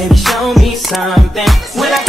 Baby, show me something. When I